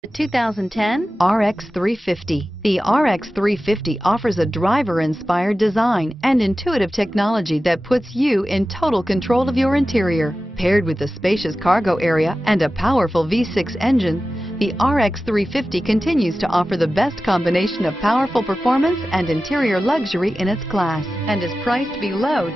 The 2010 RX 350. The RX 350 offers a driver-inspired design and intuitive technology that puts you in total control of your interior. Paired with a spacious cargo area and a powerful V6 engine, the RX 350 continues to offer the best combination of powerful performance and interior luxury in its class and is priced below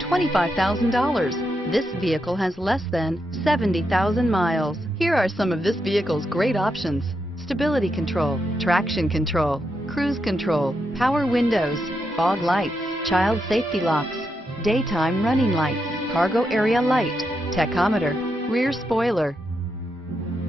$25,000. This vehicle has less than 70,000 miles. Here are some of this vehicle's great options stability control, traction control, cruise control, power windows, fog lights, child safety locks, daytime running lights, cargo area light, tachometer, rear spoiler.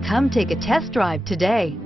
Come take a test drive today.